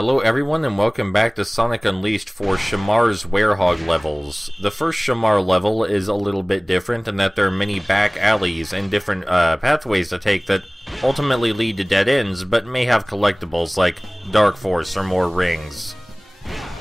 Hello everyone and welcome back to Sonic Unleashed for Shamar's Werehog levels. The first Shamar level is a little bit different in that there are many back alleys and different uh, pathways to take that ultimately lead to dead ends, but may have collectibles like Dark Force or more rings.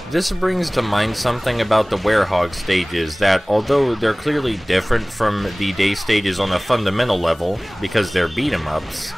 This brings to mind something about the Werehog stages that, although they're clearly different from the day stages on a fundamental level, because they're beat 'em ups,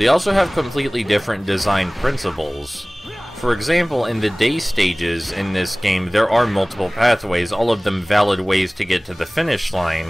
they also have completely different design principles. For example, in the day stages in this game, there are multiple pathways, all of them valid ways to get to the finish line.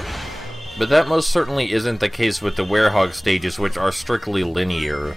But that most certainly isn't the case with the Werehog stages, which are strictly linear.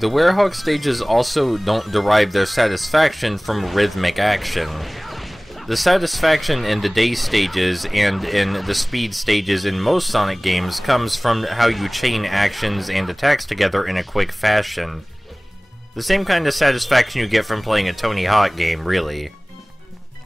The Werehog stages also don't derive their satisfaction from rhythmic action. The satisfaction in the day stages and in the speed stages in most Sonic games comes from how you chain actions and attacks together in a quick fashion. The same kind of satisfaction you get from playing a Tony Hawk game, really.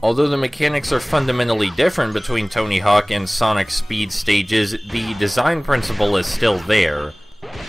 Although the mechanics are fundamentally different between Tony Hawk and Sonic speed stages, the design principle is still there.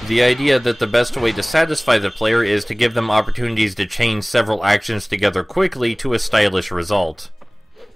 The idea that the best way to satisfy the player is to give them opportunities to chain several actions together quickly to a stylish result.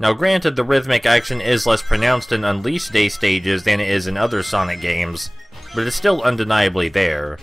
Now granted, the rhythmic action is less pronounced in Unleashed Day stages than it is in other Sonic games, but it's still undeniably there.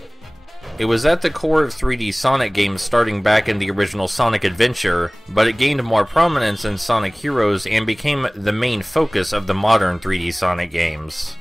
It was at the core of 3D Sonic games starting back in the original Sonic Adventure, but it gained more prominence in Sonic Heroes and became the main focus of the modern 3D Sonic games.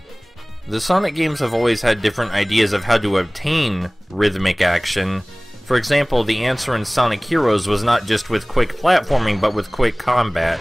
The Sonic games have always had different ideas of how to obtain rhythmic action. For example, the answer in Sonic Heroes was not just with quick platforming, but with quick combat,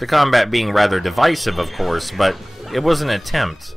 the combat being rather divisive, of course, but it was an attempt.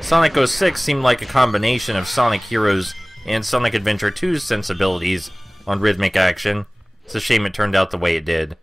Sonic 06 seemed like a combination of Sonic Heroes and Sonic Adventure 2's sensibilities on rhythmic action. It's a shame it turned out the way it did.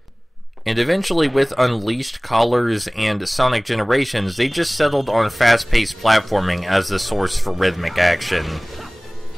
And eventually, with Unleashed, Colors, and Sonic Generations, they just settled on fast-paced platforming as the source for rhythmic action.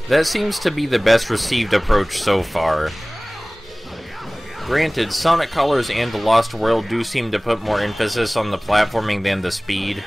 That seems to be the best received approach so far. Granted, Sonic Colors and The Lost World do seem to put more emphasis on the platforming than the speed.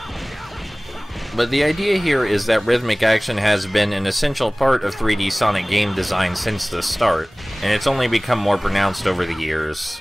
But the idea here is that rhythmic action has been an essential part of 3D Sonic game design since the start, and it's only become more pronounced over the years.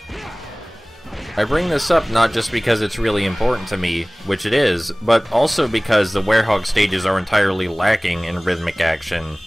I bring this up not just because it's really important to me, which it is, but also because the Werehog stages are entirely lacking in rhythmic action.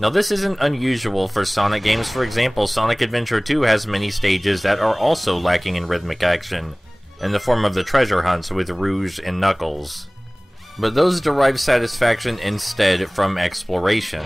Now this isn't unusual for Sonic games, for example, Sonic Adventure 2 has many stages that are also lacking in rhythmic action, in the form of the treasure hunts with Rouge and Knuckles. But those derive satisfaction instead from exploration.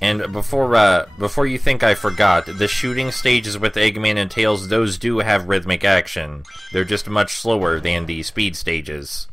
And before uh, before you think I forgot, the shooting stages with Eggman and Tails, those do have rhythmic action. They're just much slower than the speed stages.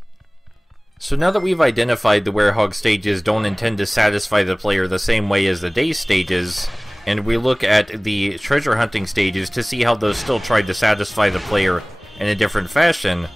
So now that we've identified the Werehog stages don't intend to satisfy the player the same way as the Day stages, and we look at the treasure hunting stages to see how those still tried to satisfy the player in a different fashion,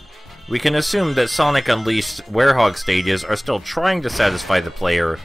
we can assume that Sonic Unleashed Werehog stages are still trying to satisfy the player,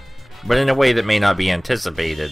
but in a way that may not be anticipated.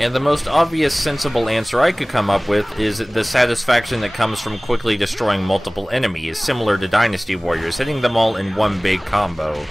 And the most obvious sensible answer I could come up with is the satisfaction that comes from quickly destroying multiple enemies, similar to Dynasty Warriors, hitting them all in one big combo.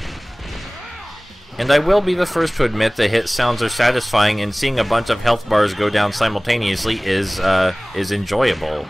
And I will be the first to admit the hit sounds are satisfying and seeing a bunch of health bars go down simultaneously is, uh, is enjoyable.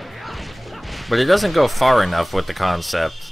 But it doesn't go far enough with the concept.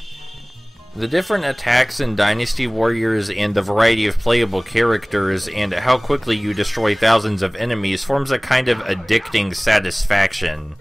The different attacks in Dynasty Warriors and the variety of playable characters and how quickly you destroy thousands of enemies forms a kind of addicting satisfaction.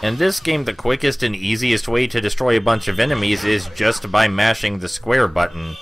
In this game, the quickest and easiest way to destroy a bunch of enemies is just by mashing the square button.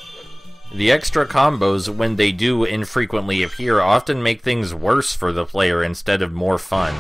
The extra combos, when they do infrequently appear, often make things worse for the player instead of more fun.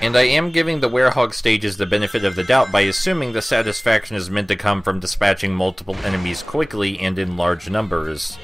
And I am giving the Werehog stages the benefit of the doubt by assuming the satisfaction is meant to come from dispatching multiple enemies quickly and in large numbers.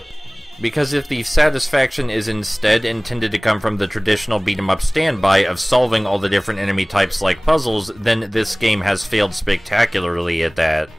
Because if the satisfaction is instead intended to come from the traditional beat 'em up standby of solving all the different enemy types like puzzles, then this game has failed spectacularly at that.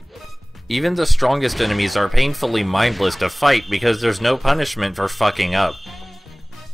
Even the strongest enemies are painfully mindless to fight because there's no punishment for fucking up.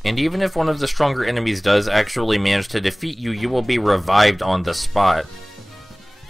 And even if one of the stronger enemies does actually manage to defeat you, you will be revived on the spot.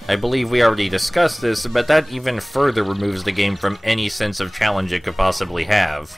I believe we already discussed this, but that even further removes the game from any sense of challenge it could possibly have.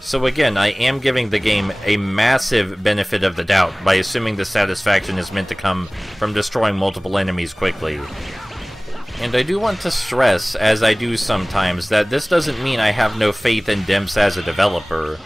So again, I am giving the game a massive benefit of the doubt by assuming the satisfaction is meant to come from destroying multiple enemies quickly. And I do want to stress, as I do sometimes, that this doesn't mean I have no faith in Dimps as a developer.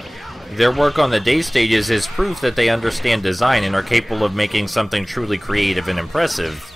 Their work on the day stages is proof that they understand design and are capable of making something truly creative and impressive.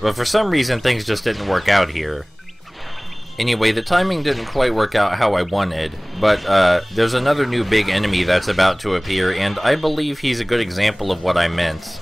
But for some reason, things just didn't work out here. Anyway, the timing didn't quite work out how I wanted, but uh, there's another new big enemy that's about to appear, and I believe he's a good example of what I meant.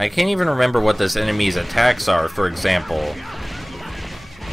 I can't even remember what this enemy's attacks are, for example.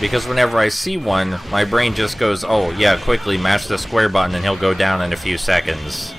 Because whenever I see one, my brain just goes, oh yeah, quickly mash the square button and he'll go down in a few seconds.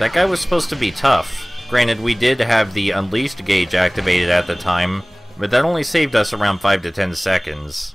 That guy was supposed to be tough. Granted, we did have the Unleashed gauge activated at the time, but that only saved us around 5 to 10 seconds.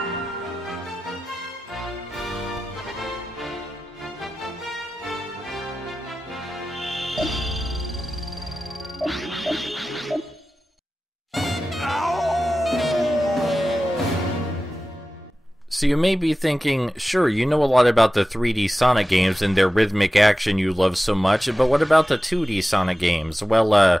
You may be thinking, sure, you know a lot about the 3D Sonic games and their rhythmic action you love so much, but what about the 2D Sonic games? Well, uh,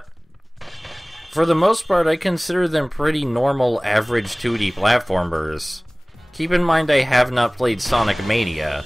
for the most part, I consider them pretty normal, average 2D platformers. Keep in mind I have not played Sonic Mania.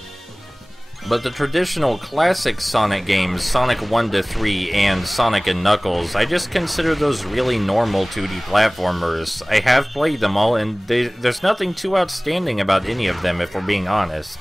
But the traditional classic Sonic games, Sonic 1 to 3 and Sonic and Knuckles, I just consider those really normal 2D platformers. I have played them all, and they, there's nothing too outstanding about any of them, if we're being honest.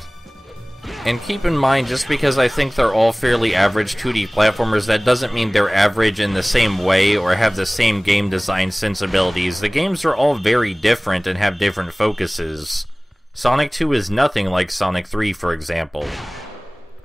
And keep in mind, just because I think they're all fairly average 2D platformers, that doesn't mean they're average in the same way or have the same game design sensibilities. The games are all very different and have different focuses. Sonic 2 is nothing like Sonic 3, for example.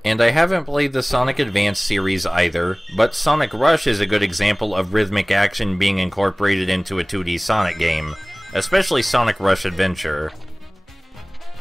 And I haven't played the Sonic Advance series either, but Sonic Rush is a good example of rhythmic action being incorporated into a 2D Sonic game, especially Sonic Rush Adventure.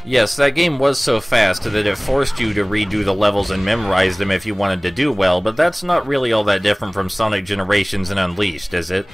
Yes, that game was so fast that it forced you to redo the levels and memorize them if you wanted to do well, but that's not really all that different from Sonic Generations and Unleashed, is it?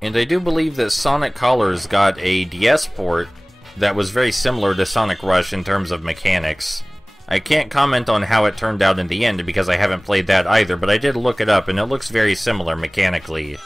And I do believe that Sonic Colors got a DS port that was very similar to Sonic Rush in terms of mechanics. I can't comment on how it turned out in the end because I haven't played that either, but I did look it up and it looks very similar mechanically.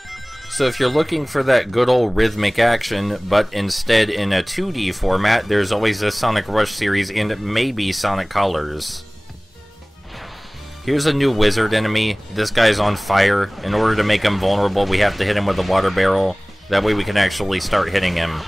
So if you're looking for that good old rhythmic action, but instead in a 2D format, there's always the Sonic Rush series and maybe Sonic Colors. Here's a new wizard enemy. This guy's on fire. In order to make him vulnerable, we have to hit him with a water barrel. That way we can actually start hitting him.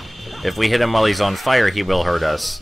If we hit him while he's on fire, he will hurt us.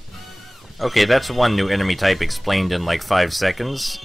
Okay, that's one new enemy type explained in like 5 seconds.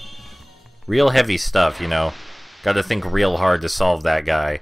Real heavy stuff, you know. Gotta think real hard to solve that guy.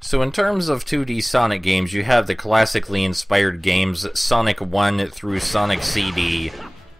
So in terms of 2D Sonic games, you have the classically inspired games Sonic 1 through Sonic CD.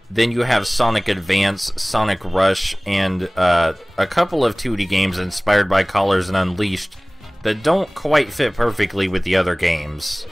Then you have Sonic Advance, Sonic Rush, and uh, a couple of 2D games inspired by Colors and Unleashed that don't quite fit perfectly with the other games.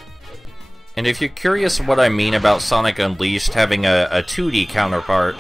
And if you're curious what I mean about Sonic Unleashed having a, a 2D counterpart,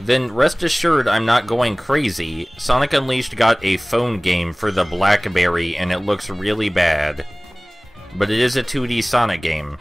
then rest assured I'm not going crazy. Sonic Unleashed got a phone game for the Blackberry and it looks really bad. But it is a 2D Sonic game.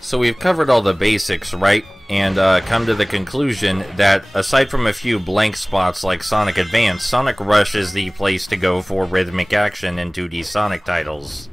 So we've covered all the basics, right? And uh, come to the conclusion that, aside from a few blank spots like Sonic Advance, Sonic Rush is the place to go for rhythmic action in 2D Sonic titles.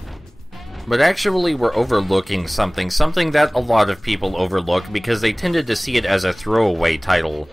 But actually, we're overlooking something, something that a lot of people overlook because they tended to see it as a throwaway title.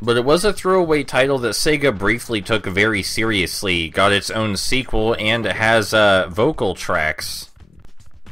But it was a throwaway title that Sega briefly took very seriously, got its own sequel, and has uh, vocal tracks.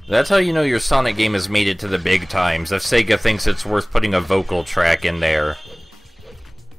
That's how you know your Sonic game has made it to the big times, if Sega thinks it's worth putting a vocal track in there.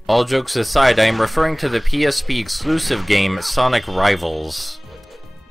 All jokes aside, I am referring to the PSP exclusive game Sonic Rivals.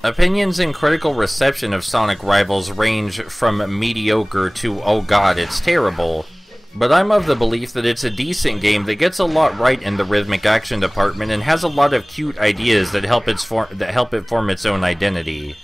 Opinions and critical reception of Sonic Rivals range from mediocre to oh god, it's terrible. But I'm of the belief that it's a decent game that gets a lot right in the rhythmic action department and has a lot of cute ideas that help, its that help it form its own identity.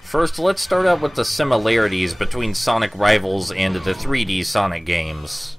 First, let's start out with the similarities between Sonic Rivals and the 3D Sonic games.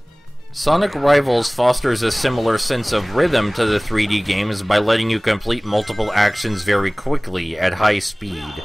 Sonic Rivals fosters a similar sense of rhythm to the 3D games by letting you complete multiple actions very quickly at high speed.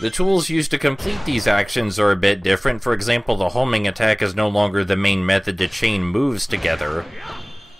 The tools used to complete these actions are a bit different, for example the homing attack is no longer the main method to chain moves together,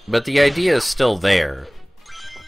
but the idea is still there.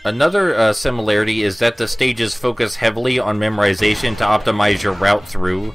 Another uh, similarity is that the stages focus heavily on memorization to optimize your route through,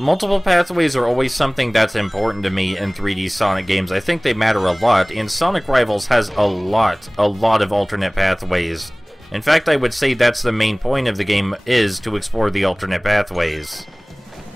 Multiple pathways are always something that's important to me in 3D Sonic games. I think they matter a lot, and Sonic Rivals has a lot, a lot of alternate pathways. In fact, I would say that's the main point of the game, is to explore the alternate pathways.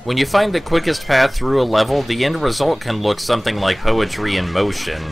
When you find the quickest path through a level, the end result can look something like poetry in motion.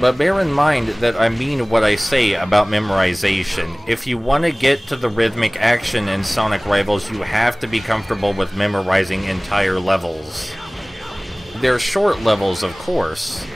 But bear in mind that I mean what I say about memorization. If you want to get to the rhythmic action in Sonic Rivals, you have to be comfortable with memorizing entire levels. They're short levels, of course.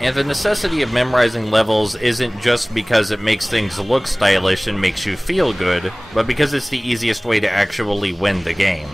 And the necessity of memorizing levels isn't just because it makes things look stylish and makes you feel good, but because it's the easiest way to actually win the game.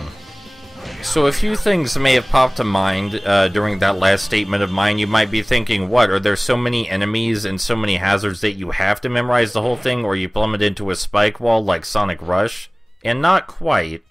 So a few things may have popped to mind uh, during that last statement of mine. You might be thinking, what, are there so many enemies and so many hazards that you have to memorize the whole thing or you plummet into a spike wall like Sonic Rush? And not quite.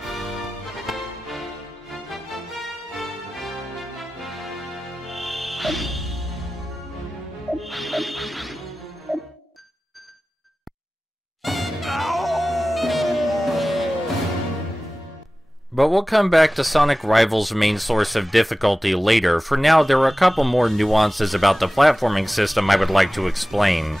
But we'll come back to Sonic Rivals' main source of difficulty later. For now, there are a couple more nuances about the platforming system I would like to explain.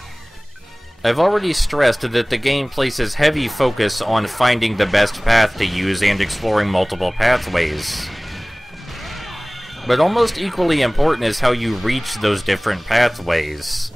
I've already stressed that the game places heavy focus on finding the best path to use and exploring multiple pathways. But almost equally important is how you reach those different pathways.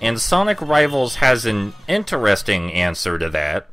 And Sonic Rivals has an interesting answer to that.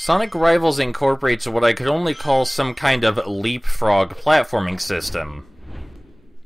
Sonic Rivals incorporates what I could only call some kind of leapfrog platforming system.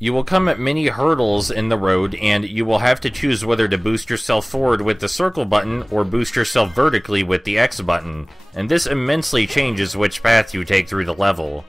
You will come at many hurdles in the road, and you will have to choose whether to boost yourself forward with the circle button or boost yourself vertically with the X button, and this immensely changes which path you take through the level.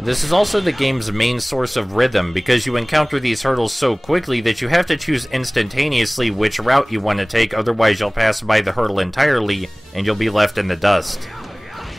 This is also the game's main source of rhythm, because you encounter these hurdles so quickly that you have to choose instantaneously which route you want to take, otherwise you'll pass by the hurdle entirely, and you'll be left in the dust.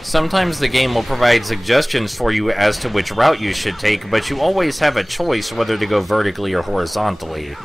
Sometimes the game will provide suggestions for you as to which route you should take, but you always have a choice whether to go vertically or horizontally.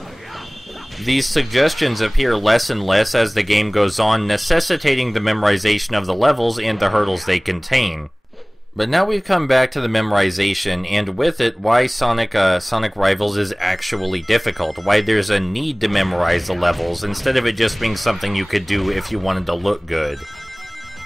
These suggestions appear less and less as the game goes on, necessitating the memorization of the levels and the hurdles they contain. But now we've come back to the memorization, and with it, why Sonic uh, Sonic Rivals is actually difficult. Why there's a need to memorize the levels, instead of it just being something you could do if you wanted to look good.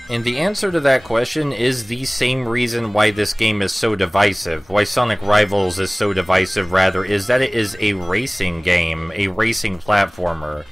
And the answer to that question is the same reason why this game is so divisive. Why Sonic Rivals is so divisive, rather, is that it is a racing game, a racing platformer.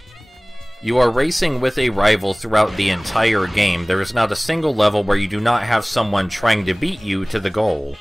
You are racing with a rival throughout the entire game. There is not a single level where you do not have someone trying to beat you to the goal.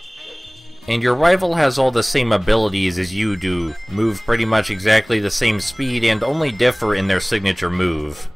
And your rival has all the same abilities as you do, move pretty much exactly the same speed, and only differ in their signature move.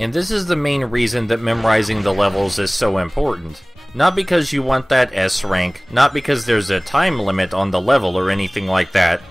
And this is the main reason that memorizing the levels is so important. Not because you want that S rank, not because there's a time limit on the level or anything like that,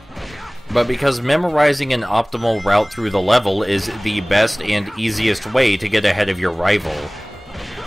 but because memorizing an optimal route through the level is the best and easiest way to get ahead of your rival.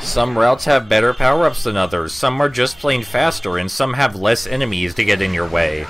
Some routes have better power-ups than others, some are just plain faster, and some have less enemies to get in your way.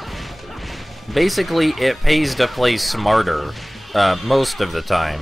Basically, it pays to play smarter, uh, most of the time.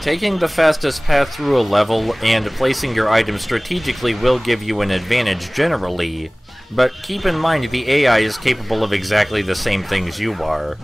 Taking the fastest path through a level and placing your items strategically will give you an advantage generally, but keep in mind the AI is capable of exactly the same things you are.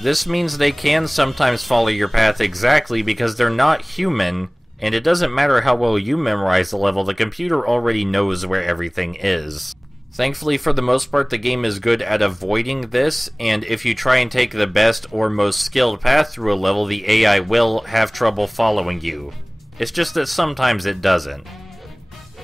This means they can sometimes follow your path exactly because they're not human, and it doesn't matter how well you memorize the level, the computer already knows where everything is. Thankfully, for the most part, the game is good at avoiding this, and if you try and take the best or most skilled path through a level, the AI will have trouble following you. It's just that sometimes it doesn't.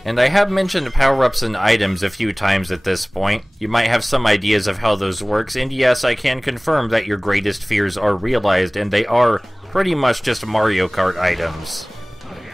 And I have mentioned power-ups and items a few times at this point. You might have some ideas of how those works, and yes, I can confirm that your greatest fears are realized, and they are pretty much just Mario Kart items.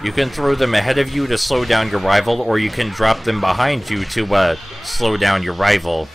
You can throw them ahead of you to slow down your rival, or you can drop them behind you to, uh, slow down your rival.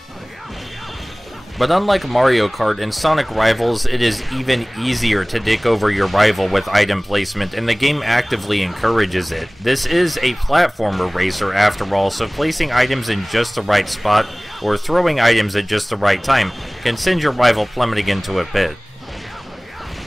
But unlike Mario Kart and Sonic Rivals, it is even easier to dick over your rival with item placement, and the game actively encourages it. This is a platformer racer after all, so placing items in just the right spot, or throwing items at just the right time, can send your rival plummeting into a pit.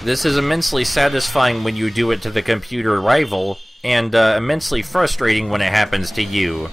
This is immensely satisfying when you do it to the computer rival, and uh, immensely frustrating when it happens to you.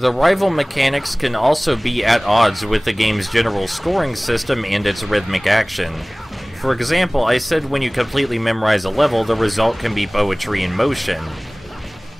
The rival mechanics can also be at odds with the game's general scoring system and its rhythmic action. For example, I said when you completely memorize a level, the result can be poetry in motion.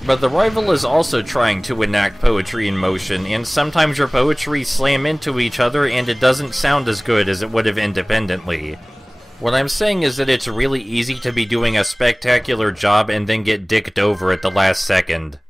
But the rival is also trying to enact poetry in motion, and sometimes your poetry slam into each other and it doesn't sound as good as it would have independently. What I'm saying is that it's really easy to be doing a spectacular job and then get dicked over at the last second.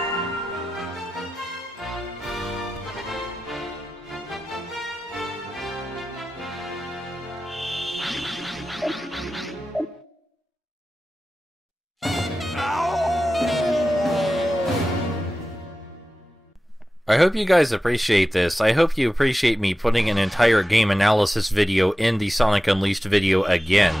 I hope you guys appreciate this. I hope you appreciate me putting an entire game analysis video in the Sonic Unleashed video again,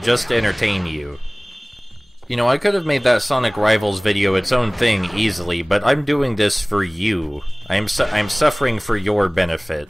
just to entertain you. You know, I could have made that Sonic Rivals video its own thing easily, but I'm doing this for you. I'm, su I'm suffering for your benefit.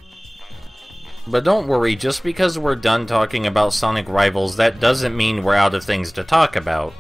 But don't worry, just because we're done talking about Sonic Rivals, that doesn't mean we're out of things to talk about.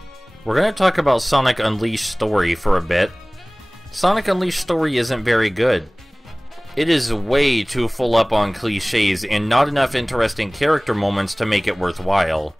We're to talk about Sonic Unleashed story for a bit. Sonic Unleashed story isn't very good. It is way too full up on cliches and not enough interesting character moments to make it worthwhile.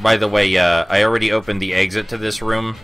By the way, uh, I already opened the exit to this room.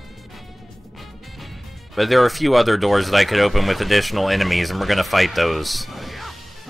But there are a few other doors that I could open with additional enemies, and we're gonna fight those.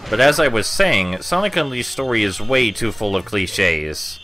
But as I was saying, Sonic Unleashed story is way too full of cliches.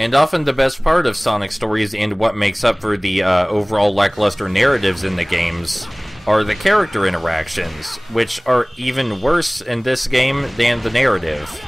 And often the best part of Sonic stories and what makes up for the uh, overall lackluster narratives in the games are the character interactions, which are even worse in this game than the narrative.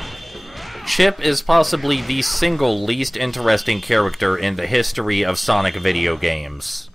Chip is possibly the single least interesting character in the history of Sonic video games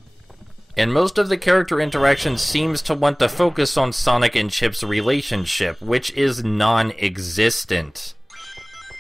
and most of the character interaction seems to want to focus on Sonic and Chip's relationship, which is non-existent.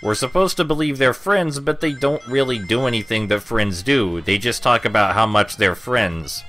We're supposed to believe they're friends, but they don't really do anything that friends do. They just talk about how much they're friends,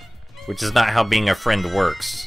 which is not how being a friend works.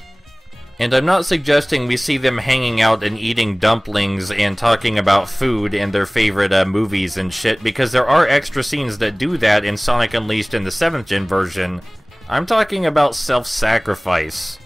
And I'm not suggesting we see them hanging out and eating dumplings and talking about food and their favorite uh, movies and shit, because there are extra scenes that do that in Sonic Unleashed in the 7th gen version, I'm talking about self-sacrifice.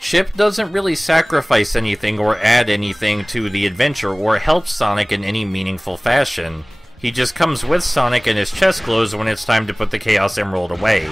Chip doesn't really sacrifice anything or add anything to the adventure or help Sonic in any meaningful fashion. He just comes with Sonic and his chest glows when it's time to put the Chaos Emerald away.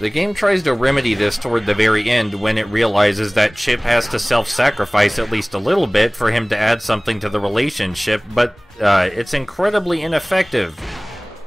The game tries to remedy this toward the very end when it realizes that Chip has to self-sacrifice at least a little bit for him to add something to the relationship, but uh, it's incredibly ineffective.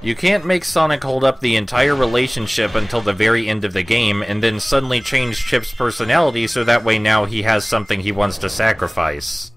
You can't make Sonic hold up the entire relationship until the very end of the game, and then suddenly change Chip's personality so that way now he has something he wants to sacrifice.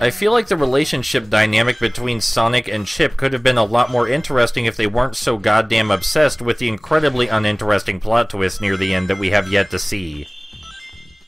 I feel like the relationship dynamic between Sonic and Chip could have been a lot more interesting if they weren't so goddamn obsessed with the incredibly uninteresting plot twist near the end that we have yet to see.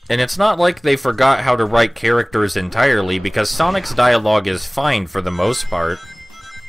And it's not like they forgot how to write characters entirely, because Sonic's dialogue is fine for the most part.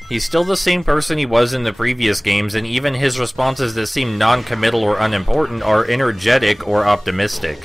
He's still the same person he was in the previous games, and even his responses that seem non-committal or unimportant are energetic or optimistic.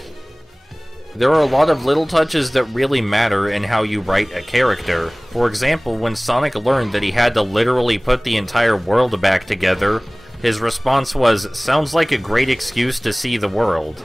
There are a lot of little touches that really matter in how you write a character. For example, when Sonic learned that he had to literally put the entire world back together, his response was, sounds like a great excuse to see the world.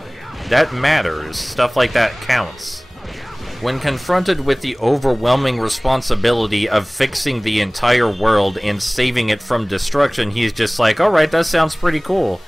That matters. Stuff like that counts. When confronted with the overwhelming responsibility of fixing the entire world and saving it from destruction, he's just like, alright, that sounds pretty cool.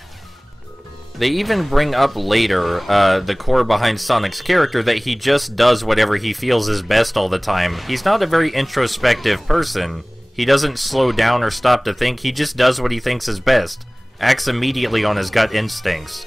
They even bring up later, uh, the core behind Sonic's character, that he just does whatever he feels is best all the time. He's not a very introspective person. He doesn't slow down or stop to think, he just does what he thinks is best. Acts immediately on his gut instincts.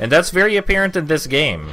And that's very apparent in this game.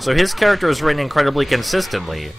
So his character is written incredibly consistently.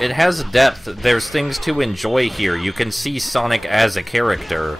It has depth, there's things to enjoy here, you can see Sonic as a character.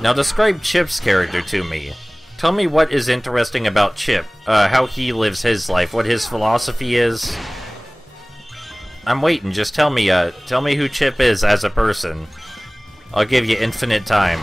Now describe Chip's character to me. Tell me what is interesting about Chip, uh, how he lives his life, what his philosophy is. I'm waiting, just tell me, uh, tell me who Chip is as a person. I'll give you infinite time.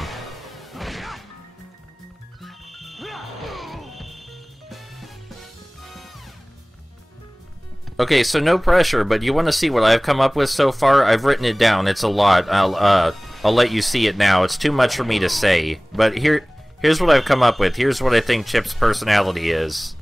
Okay, so no pressure, but you want to see what I've come up with so far? I've written it down. It's a lot. I'll uh I'll let you see it now. It's too much for me to say. But here here's what I've come up with. Here's what I think Chip's personality is.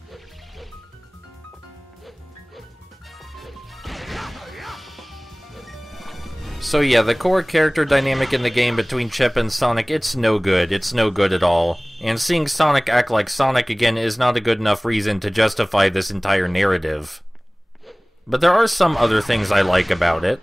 So yeah, the core character dynamic in the game between Chip and Sonic, it's no good. It's no good at all. And seeing Sonic act like Sonic again is not a good enough reason to justify this entire narrative. But there are some other things I like about it.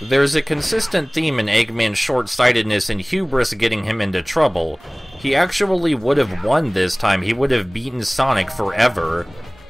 There's a consistent theme in Eggman's short-sightedness and hubris getting him into trouble. He actually would have won this time, he would have beaten Sonic forever,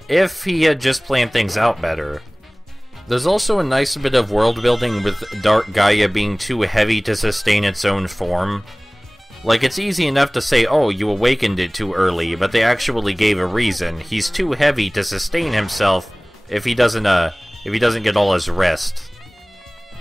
if he had just planned things out better. There's also a nice bit of world building with Dark Gaia being too heavy to sustain its own form. Like, it's easy enough to say, oh, you awakened it too early, but they actually gave a reason. He's too heavy to sustain himself if he doesn't uh if he doesn't get all his rest.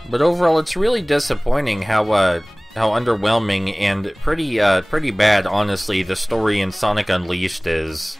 But overall, it's really disappointing how uh how underwhelming and pretty uh pretty bad, honestly, the story in Sonic Unleashed is.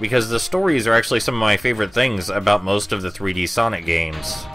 Because the stories are actually some of my favorite things about most of the 3D Sonic games.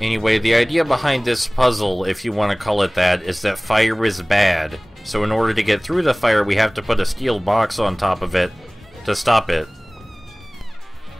Anyway, the idea behind this puzzle, if you want to call it that, is that fire is bad. So in order to get through the fire, we have to put a steel box on top of it to stop it.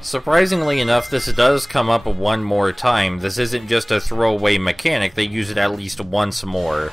Surprisingly enough, this does come up one more time. This isn't just a throwaway mechanic, they use it at least once more.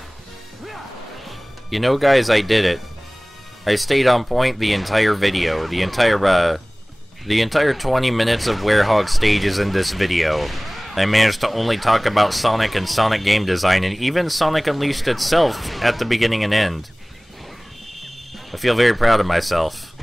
You know guys, I did it. I stayed on point the entire video, the entire, uh, the entire 20 minutes of Werehog stages in this video. I managed to only talk about Sonic and Sonic game design, and even Sonic Unleashed itself at the beginning and end. I feel very proud of myself.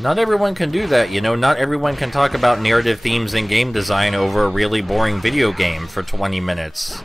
Not everyone can do that, you know, not everyone can talk about narrative themes and game design over a really boring video game for 20 minutes.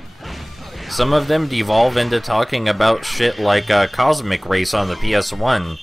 Some of them devolve into talking about shit like uh, Cosmic Race on the PS1,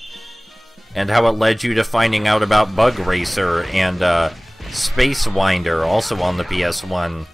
and how it led you to finding out about Bug Racer and uh, Space Winder, also on the PS1.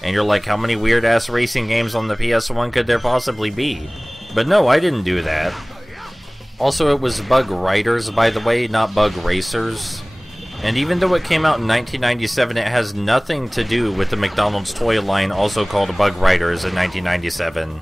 And you're like, how many weird-ass racing games on the PS1 could there possibly be? But no, I didn't do that. Also, it was Bug Riders, by the way, not Bug Racers. And even though it came out in 1997, it has nothing to do with the McDonald's toy line, also called Bug Riders, in 1997.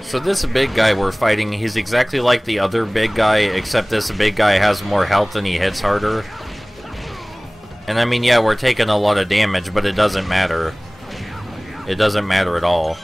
So this big guy we're fighting, he's exactly like the other big guy, except this big guy has more health and he hits harder. And I mean, yeah, we're taking a lot of damage, but it doesn't matter. It doesn't matter at all.